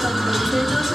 いつまでた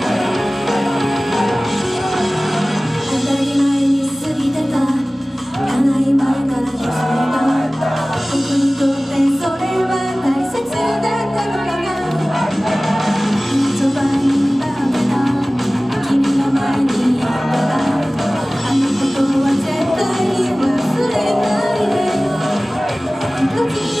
you.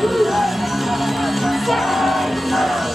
Save us!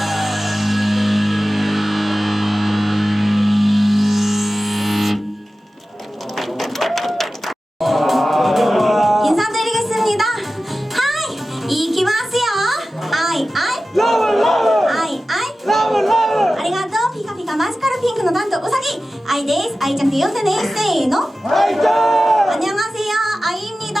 우사기 아이 데스 아이짱 데연테네 세이노 안녕하세요 아이입니다.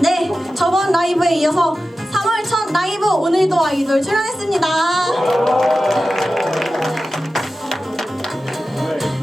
네 저번 라이브에 이어서 3월 첫 라이브 오늘도 아이돌 출연했습니다.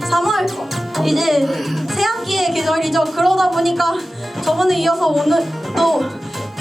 3월 이제 새학기의 계절이죠. 그러다 보니까 저번에 이어서 오늘 또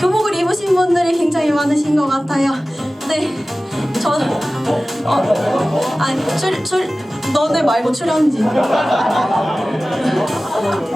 교복을 입으신 분들이 굉장히 많으신 것 같아요. 네 저는 어, 아니 출, 출, 너네 말고 출연지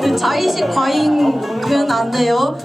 네, 자의식 과잉은 안 돼요.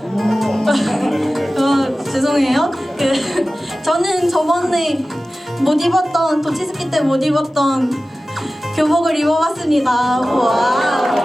어, 죄송해요. 그 저는 저번에 못 입었던 도치스키 때 못 입었던 교복을 입어봤습니다. 와.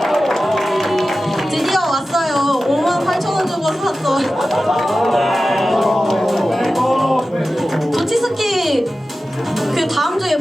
드디어 왔어요. 5만 8천 원 주고 샀어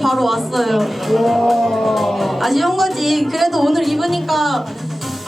바로 왔어요. 아쉬운 거지. 그래도 오늘 입으니까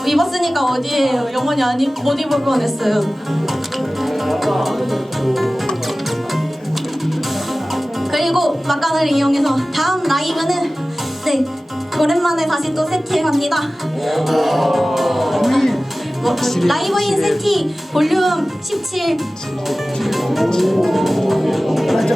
입었으니까 어디에요? 영원히 안 입, 못 입을 뻔했어요. 그리고 막간을 이용해서 다음 라이브는 네 오랜만에 다시 또 세티에 갑니다. 뭐, 라이브인 세티 볼륨 17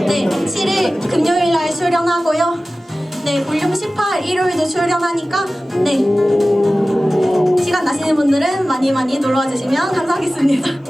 네, 7일 금요일 날 출연하고요. 네, 볼륨 18 일요일도 출연하니까 네. 시간 나시는 분들은 많이 많이 놀러와 주시면 감사하겠습니다.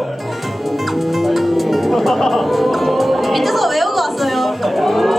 밑에서 외우고 왔어요. 짠!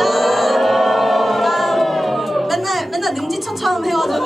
짠! 맨날 맨날 능지처참 해가지고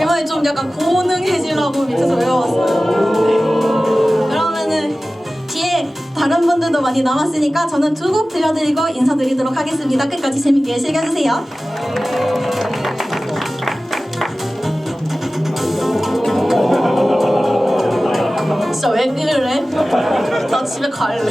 이번에 좀 약간 고능해지라고 밑에서 외워왔어요. 네. 다른 분들도 많이 남았으니까 저는 두 곡 들려드리고 인사드리도록 하겠습니다. 끝까지 재밌게 즐겨주세요. 진짜 웬일을 해? 나 집에 갈래.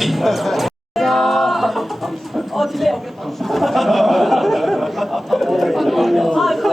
맞아.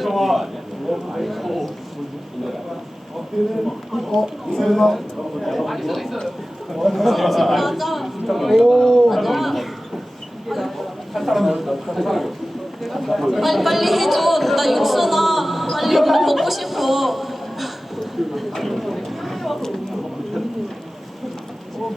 맞아. 빨리 빨리 해줘. 나 육수나 빨리 먹고 싶어.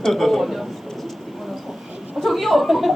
아우라야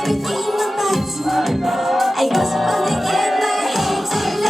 everything about you 알고 싶어 내게 말해줄래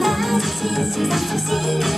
마주친 시선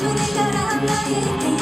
胸から泣いて